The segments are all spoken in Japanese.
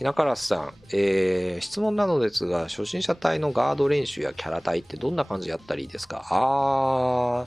ひなからさん、えー、質問なのですが、初心者隊のガード練習やキャラ隊ってどんな感じやったらいいですか？あー、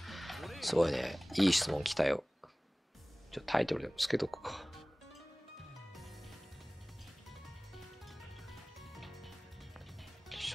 すごいね。いい質問来たよ。ちょタイトルでもつけとくか。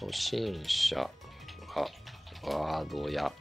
初心者がガードや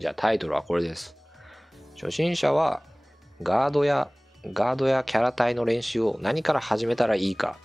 じゃあタイトルはこれです。初心者はガードやガードやキャラ体の練習を何から始めたらいいか。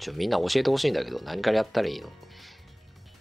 ちょ、みんな教えてほしいんだけど、何からやったらいいの？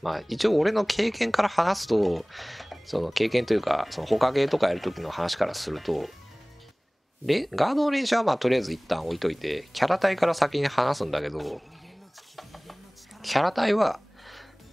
まあ、一応俺の経験から話すと、その経験というか、その他ゲーとかやるときの話からすると、ガードの練習はまあとりあえず一旦置いといて、キャラ体から先に話すんだけど、キャラ体は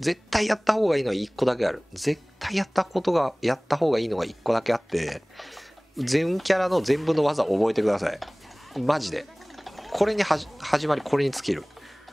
絶対やった方がいいのは1個だけある。絶対やったことが、やった方がいいのが1個だけあって、全キャラの全部の技覚えてください。マジで。これに始まり、これに尽きる。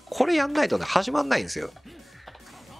これやんないとね、始まんないんですよ。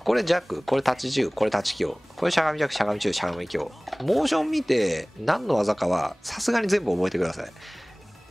これ弱、これ立ち中、これ立ち強。これしゃがみ弱、しゃがみ中、しゃがみ強。モーション見て何の技かはさすがに全部覚えてください。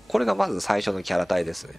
これがまず最初のキャラ体ですね。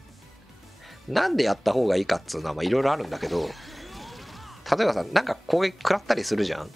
なんでやった方がいいかっつうのはまあいろいろあるんだけど、例えばさ、なんか攻撃食らったりするじゃん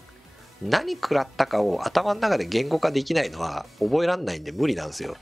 何食らったかを頭の中で言語化できないのは覚えらんないんで無理なんですよ。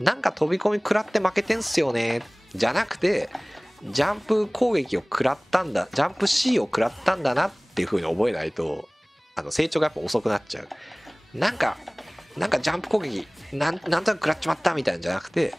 なんか飛び込み食らって負けてんすよね。じゃなくて、ジャンプ攻撃を食らったんだ、ジャンプ C を食らったんだなっていう風に覚えないと、あの成長がやっぱ遅くなっちゃう。なんか、なんかジャンプ攻撃、なんなんとなく食らっちまったみたいなんじゃなくて、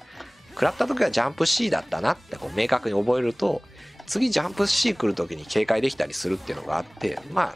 食らった時はジャンプ C だったなってこう明確に覚えると、次ジャンプ C 来る時に警戒できたりするっていうのがあって、まあ、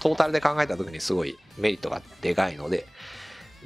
トータルで考えた時にすごいメリットがでかいので、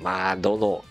まあ、どの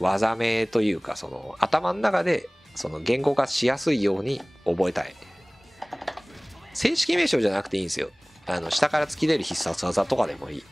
技名というか、その頭の中でその言語化しやすいように覚えたい。正式名称じゃなくていいんですよ。あの、下から突き出る必殺技とかでもいい。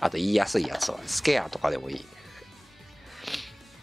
あと言いやすいやつとか、スケアとかでもいい。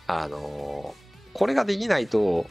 あの、これができないと、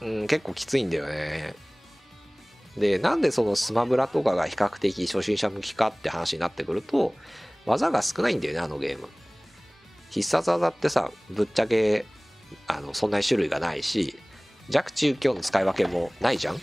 うん、結構きついんだよね。で、なんでそのスマブラとかが比較的初心者向きかって話になってくると、技が少ないんだよね、あのゲーム。必殺技ってさ、ぶっちゃけ、あの、そんなに種類がないし、弱中強の使い分けもないじゃん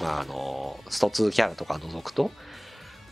まあ、あの、スト2キャラとか除くと。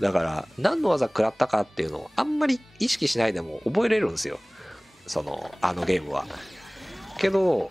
だから、何の技食らったかっていうのをあんまり意識しないでも覚えれるんですよ。その、あのゲームは。けど、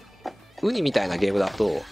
ウニみたいなゲームだと、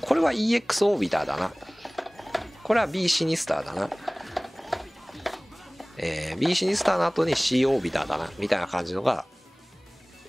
これは EX オービターだな。これは B シニスターだな。えー、B シニスターの後に C オービターだな。みたいな感じのが、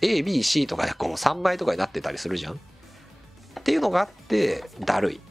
A、B、C とかでこう3倍とかになってたりするじゃんっていうのがあって、だるい。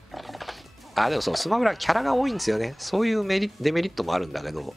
あ、でもそう、スマブラキャラが多いんですよね。そういうメリデメリットもあるんだけど。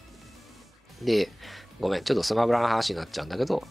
で、ごめん、ちょっとスマブラの話になっちゃうんだけど、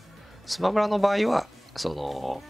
スマブラの場合は、その、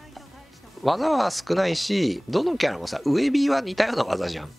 技は少ないし、どのキャラもさ、上 B は似たような技じゃん。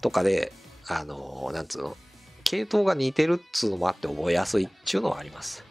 とかで、あの、なんつうの、系統が似てるっつうのもあって覚えやすいっちゅうのはあります。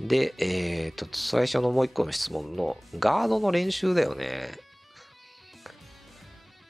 で、えっ、ー、と、最初のもう一個の質問の、ガードの練習だよね。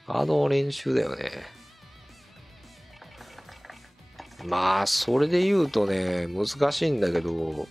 ガードの練習だよね。まあ、それで言うとね、難しいんだけど、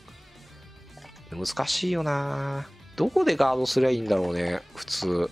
難しいよなどこでガードすりゃいいんだろうね、普通。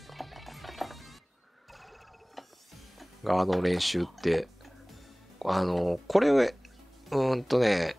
ガードの練習って。あの、これ、うんとね、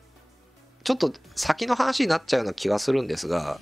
ちょっと先の話になっちゃうような気がするんですが、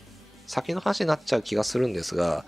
先の話になっちゃう気がするんですが、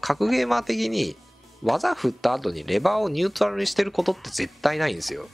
格ゲーマー的に技振った後にレバーをニュートラルにしてることって絶対ないんですよ。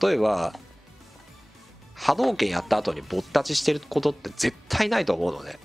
例えば、波動拳やった後にぼったちしてることって絶対ないと思うのね。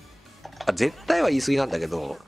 あ絶対は言い過ぎなんだけど、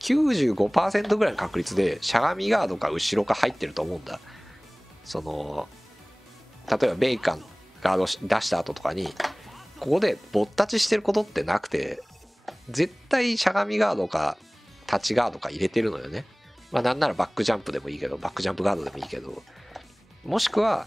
95%ぐらいの確率でしゃがみガードか後ろか入ってると思うんだ。その例えばベイカンガード出した後とかにここでぼったちしてることってなくて絶対しゃがみガードか立ちガードか入れてるのよね。まあなんならバックジャンプでもいいけどバックジャンプガードでもいいけどもしくは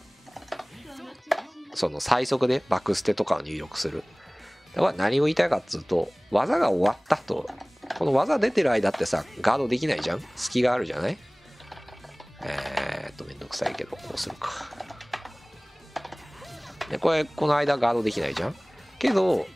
その最速でバックステとかを入力する。だから何を言いたいかっつうと技が終わったと。この技出てる間ってさガードできないじゃん？隙があるじゃない？えー、っとめんどくさいけどこうするか。でこれこの間ガードできないじゃん？けど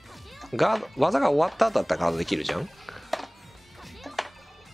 ガード技が終わった後だったらガードできるじゃん？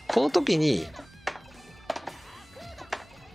この時に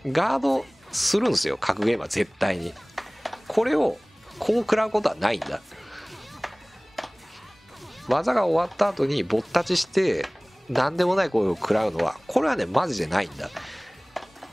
ガードするんですよ。格ゲームは絶対に。これをこう食らうことはないんだ。技が終わった後にぼったちして何でもない声を食らうのはこれはねマジでないんだ。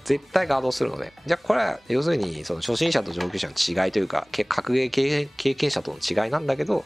絶対ガードするのね。じゃあこれは要するにその初心者と上級者の違いというか格ゲー経験者との違いなんだけど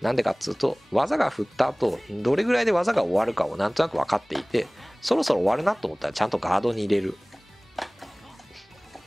なんでかっつうと技が振った後どれぐらいで技が終わるかをなんとなく分かっていてそろそろ終わるなと思ったらちゃんとガードに入れる。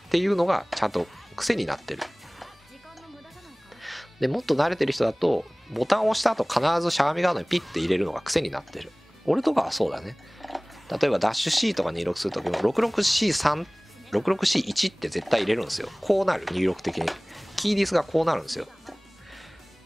っていうのがちゃんと癖になってる。でもっと慣れてる人だとボタンを押した後必ずしゃがみガードにピッて入れるのが癖になってる。俺とかはそうだね。例えばダッシュ C とか入力するときも 66C3 66C1 って絶対入れるんですよ。こうなる入力的に。キーディスがこうなるんですよ。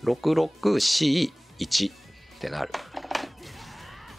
66C1 ってなる。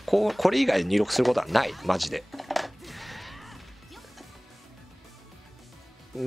こうこれ以外で入力することはない。マジで。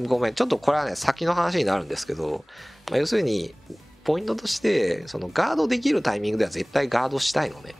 ごめん。ちょっとこれはね先の話になるんですけど、まあ、要するにポイントとしてそのガードできるタイミングでは絶対ガードしたいのね。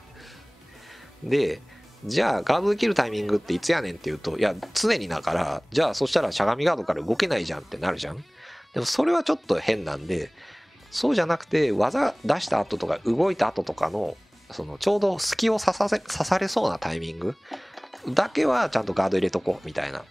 でじゃあガードできるタイミングっていつやねんって言うといや常にだからじゃあそしたらしゃがみガードから動けないじゃんってなるじゃん。でもそれはちょっと変なんでそうじゃなくて技出した後とか動いた後とかのそのちょうど隙を刺させ刺されそうなタイミングだけはちゃんとガード入れとこうみたいな。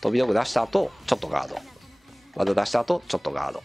飛び道具出した後ちょっとガード。技出した後ちょっとガード。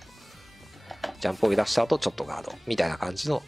ジャンプを出した後ちょっとガードみたいな感じの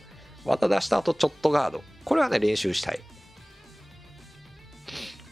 技出した後ちょっとガード。これはね練習したい。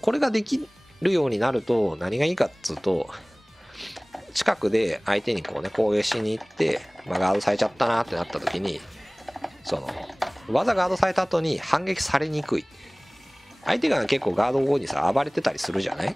これができるようになると何がいいかっつうと近くで相手にこうね攻撃しに行って、まあ、ガードされちゃったなってなった時にその技ガードされた後に反撃されにくい。相手が結構ガード後にさ暴れてたりするじゃない？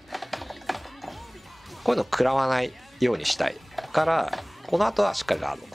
こういうの食らわないようにしたいからこの後はしっかりガード。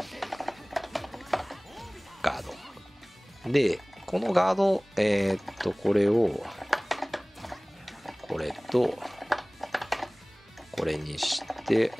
でこのガードえー、っとこれをこれとこれにして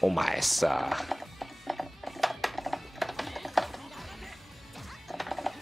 お前さ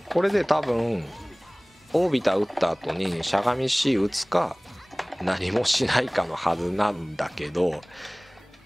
これで多分オービタ打った後にしゃがみ C 打つか何もしないかのはずなんだけど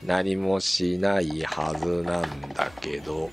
何もしないはずなんだけど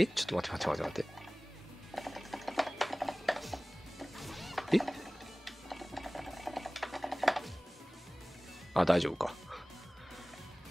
えちょっと待って待って待って待って。え？あ大丈夫か。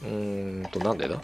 うーんとなんでだ？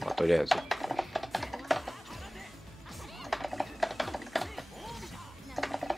まあとりあえず。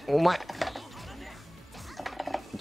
お前。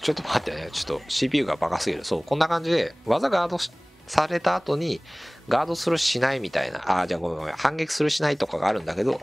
ちょっと待ってね。ちょっと CPU がバカすぎる。そうこんな感じで技ガードしされた後にガードするしないみたいなあじゃあごめんごめん反撃するしないとかがあるんだけど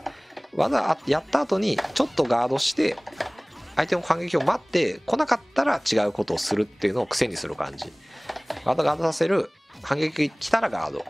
技やった後にちょっとガードして相手の反撃を待って来なかったら違うことをするっていうのを癖にする感じ。技ガードさせる反撃来たらガード。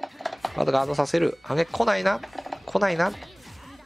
技ガードさせる反撃来ないな来ないな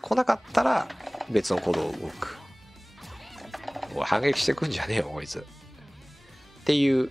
来なかったら別の行動を動く。反撃してくんじゃねえよこいつ。っていう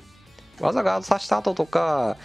技ガードさせた後とか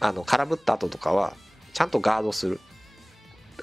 あの空振った後とかはちゃんとガードする。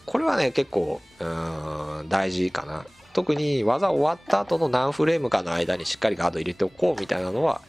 これはね結構うん大事かな。特に技終わった後の何フレームかの間にしっかりガード入れておこうみたいなのは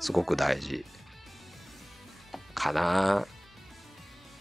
すごく大事かな。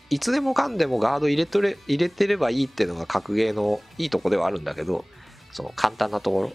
いつでもかんでもガード入れとれ入れてればいいっていうのが格ゲーのいいとこではあるんだけどその簡単なところ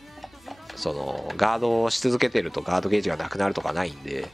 そのガードをし続けてるとガードゲージがなくなるとかないんで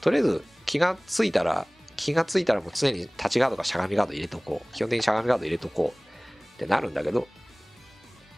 とりあえず気がついたら気がついたらもう常に立ちガードかしゃがみガード入れとこう。基本的にしゃがみガード入れとこう。ってなるんだけど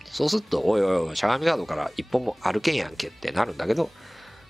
そうするとおいおいおいしゃがみガードから一本も歩けんやんけってなるんだけど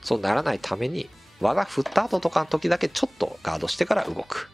そうならないために技振った後とかの時だけちょっとガードしてから動く。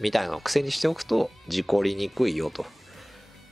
みたいなのを癖にしておくと事故りにくいよと。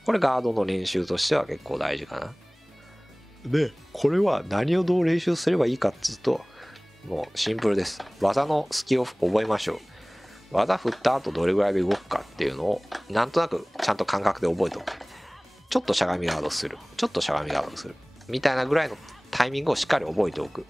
これガードの練習としては結構大事かな。でこれは何をどう練習すればいいかっつうともうシンプルです。技の隙を覚えましょう。技振った後どれぐらいで動くかっていうのをなんとなくちゃんと感覚で覚えておく。ちょっとしゃがみガードする。ちょっとしゃがみガードする。みたいなぐらいのタイミングをしっかり覚えておく。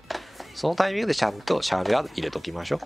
そのタイミングでちゃんとしゃがみガード入れときましょう。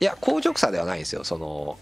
いや硬直さではないんですよ。その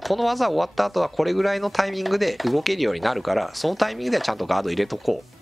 この技終わった後はこれぐらいのタイミングで動けるようになるからそのタイミングではちゃんとガード入れとこう。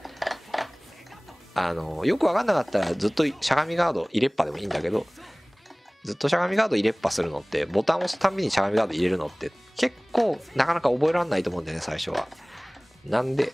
あのよく分かんなかったらずっとしゃがみガード入れっぱでもいいんだけどずっとしゃがみガード入れっぱするのってボタンを押すたびにしゃがみガード入れるのって結構なかなか覚えられないと思うんだよね最初は。なんで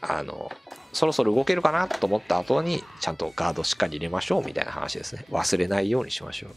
あのそろそろ動けるかなと思った後にちゃんとガードしっかり入れましょうみたいな話ですね。忘れないようにしましょう。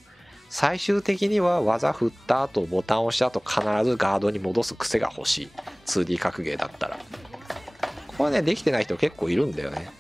最終的には技振った後ボタン押した後必ずガードに戻す癖が欲しい。2D 格ゲーだったら。これねできてない人結構いるんだよね。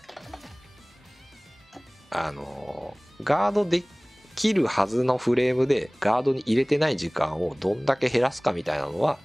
あのガードできるはずのフレームでガードに入れてない時間をどんだけ減らすかみたいなのは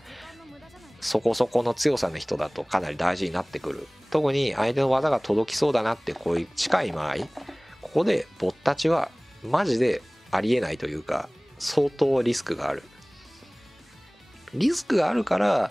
そこそこの強さの人だとかなり大事になってくる。特に相手の技が届きそうだなってこういう近い間合いここでボッタチはマジでありえないというか相当リスクがある。リスクがあるから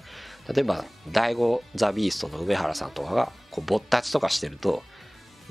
例えば第5ザ・ビーストの梅原さんとかがこうボッタチとかしてると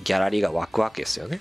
ギャラリーが湧くわけですよね。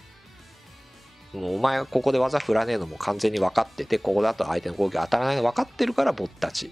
お前はここで技振らねえのも完全に分かっててここだと相手の攻撃当たらないの分かってるからボッタチ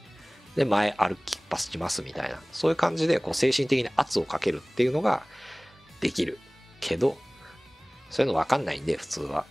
で前歩きっぱしますみたいなそういう感じでこう精神的に圧をかけるっていうのができるけどそういうの分かんないんで普通は。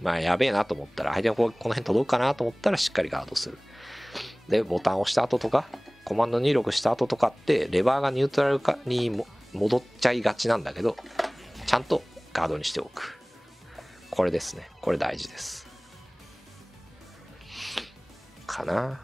まあやべえなと思ったら相手の攻撃この辺届くかなと思ったらしっかりガードする。でボタンを押した後とかコマンド入力した後とかってレバーがニュートラル化に戻っちゃいがちなんだけどちゃんとガードにしておく。これですね。これ大事です。かな。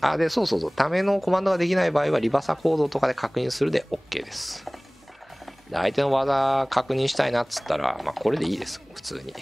あでそうそうそう。ためのコマンドができない場合はリバーサコードとかで確認するで OK です。で相手の技確認したいなっつったら、まあ、これでいいです。普通に。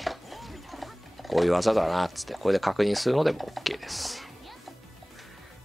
こういう技だなっつってこれで確認するのでも OK です。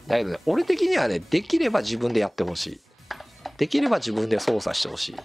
だけどね俺的にはねできれば自分でやってほしい。できれば自分で操作してほし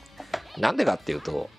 い。なんでかっていうと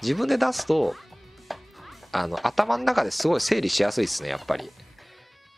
自分で出すとあの頭の中ですごい整理しやすいですねやっぱり。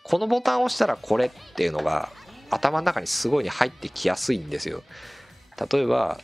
このボタンを押したらこれっていうのが頭の中にすごいに入ってきやすいんですよ。例えば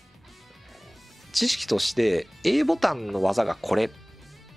知識として A ボタンの技がこれ、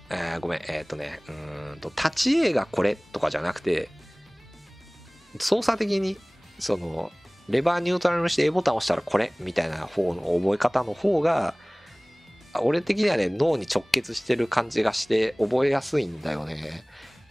えー、ごめんえっ、とねうんと立ち A がこれとかじゃなくて操作的にそのレバーニュートラルにして A ボタンを押したらこれみたいな方の覚え方の方が俺的にはね、脳に直結してる感じがして覚えやすいんだよね。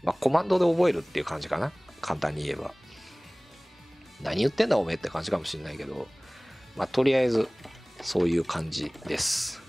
まあ、コマンドで覚えるっていう感じかな。簡単に言えば。何言ってんだおめえって感じかもしんないけど、まあ、とりあえず、そういう感じです。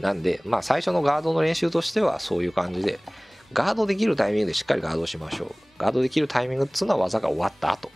なんで、まあ、最初のガードの練習としてはそういう感じで、ガードできるタイミングでしっかりガードしましょう。ガードできるタイミングっつうのは技が終わった後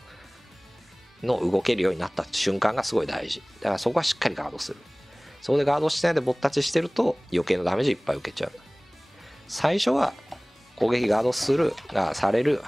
の動けるようになった瞬間がすごい大事。だからそこはしっかりガードする。そこでガードしてないでぼったちしてると余計なダメージいっぱい受けちゃう。最初は攻撃ガードするがされる。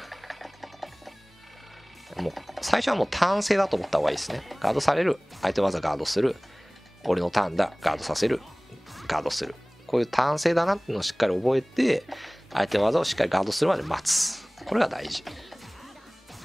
もう最初はもうターン制だと思った方がいいですね。ガードされる。相手技ガードする。俺のターンだ。ガードさせる。ガードする。こういうターン制だなっていうのをしっかり覚えて相手の技をしっかりガードするまで待つ。これが大事。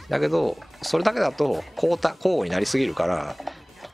だけどそれだけだと交代交互になりすぎるから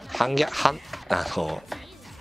反逆反あの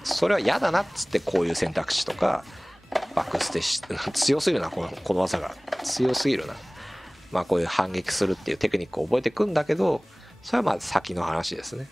それは嫌だなっつってこういう選択肢とかバックステし 強すぎるなこのこの技が。強すぎるな。まあこういう反撃するっていうテクニックを覚えていくんだけどそれはまず先の話ですね。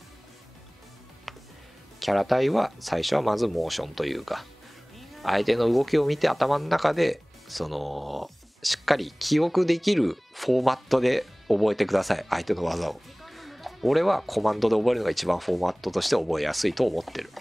キャラ体は最初はまずモーションというか相手の動きを見て頭の中でそのしっかり記憶できるフォーマットで覚えてください相手の技を。俺はコマンドで覚えるのが一番フォーマットとして覚えやすいと思ってる。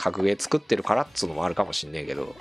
格ゲー作ってるからっつうのもあるかもしんねえけど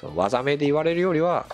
その技名で言われるよりは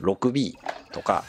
6B とか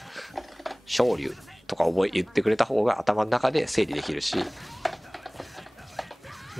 昇竜とか覚え言ってくれた方が頭の中で整理できるし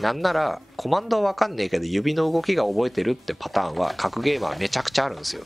なんならコマンドは分かんねえけど指の動きが覚えてるってパターンは格ゲーマーめちゃくちゃあるんですよ。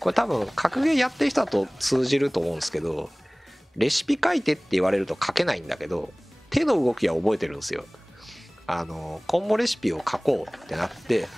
これ多分格ゲーやってる人だと通じると思うんですけどレシピ書いてって言われると書けないんだけど手の動きは覚えてるんですよ。あのコンボレシピを書こうってなって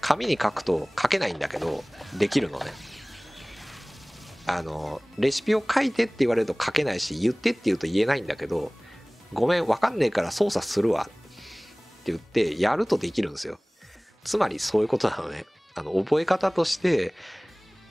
紙に書くと書けないんだけどできるのね。あのレシピを書いてって言われると書けないし言ってって言うと言えないんだけどごめん分かんねえから操作するわって言ってやるとできるんですよ。つまりそういうことなのね。あの覚え方として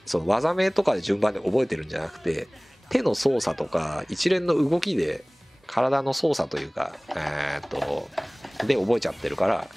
その技名とかで順番で覚えてるんじゃなくて手の操作とか一連の動きで体の操作というかえー、っとで覚えちゃってるから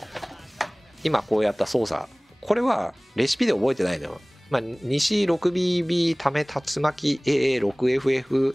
今こうやった操作これはレシピで覚えてないのよ。まあ、西 6BB ため竜巻 AA6FF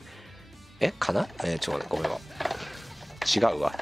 えかな？えー、ちょっとごめんわ。違うわ。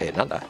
えー、なんだ？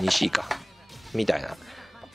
西か。みたいな。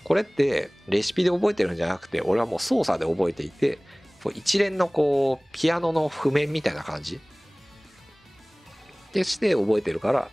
これってレシピで覚えてるんじゃなくて俺はもう操作で覚えていて一連のこうピアノの譜面みたいな感じでして覚えてるから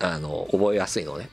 あの覚えやすいのね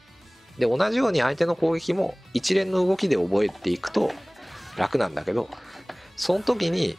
で同じように相手の攻撃も一連の動きで覚えていくと楽なんだけどその時に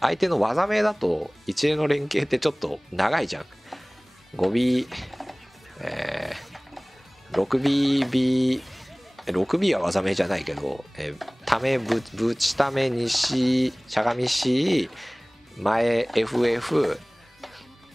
相手の技名だと一連の連携ってちょっと長いじゃん5。b え 6bb 6B は技名じゃないけど、えー、ためぶぶちためにしゃがみし前 FF、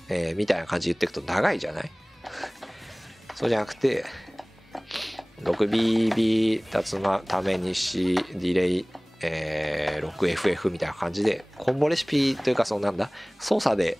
えー、みたいな感じで言っていくと長いじゃない？そうじゃなくて 6BB 竜馬ためにしディレイ、えー、6FF みたいな感じでコンボレシピというかそのなんだ。操作で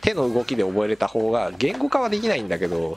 手の動きで覚えれた方が言語化はできないんだけど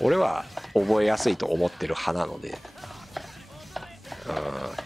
俺は覚えやすいと思ってる派なので。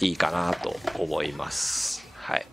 いいかなと思います。はい。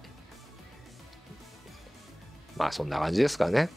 まあそんな感じですかね。